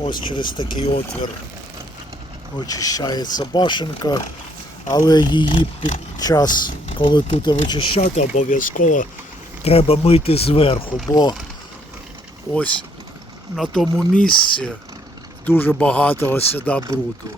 ось через такий отвір очищається башенка, але її під час, коли тут вичищати, обов'язково треба мити зверху, бо ось на тому місці дуже багато осіда бруду.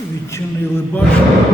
Відчинили башню,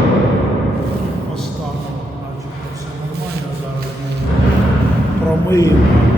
поставимо, начебто все нормально, зараз промиємо,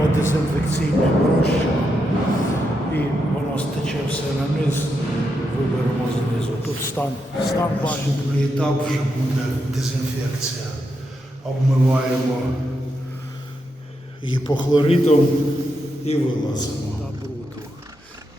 е, обмиємо дезінфекційним і воно стече все на низ, виберемо знизу. Тут стан, стан башні етап вже буде дезінфекція. Обмиваємо гіпохлоридом і вилазимо на бруду.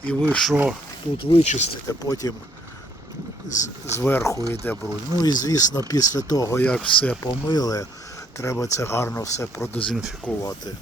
І ви що тут вичистите, потім зверху йде бруд. Ну і звісно, після того, як все помили, треба це гарно все продезінфікувати.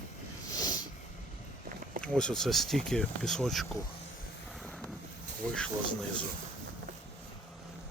Ось оце стільки пісочку вийшло знизу.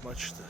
Бачите?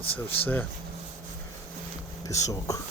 Оце все пісок.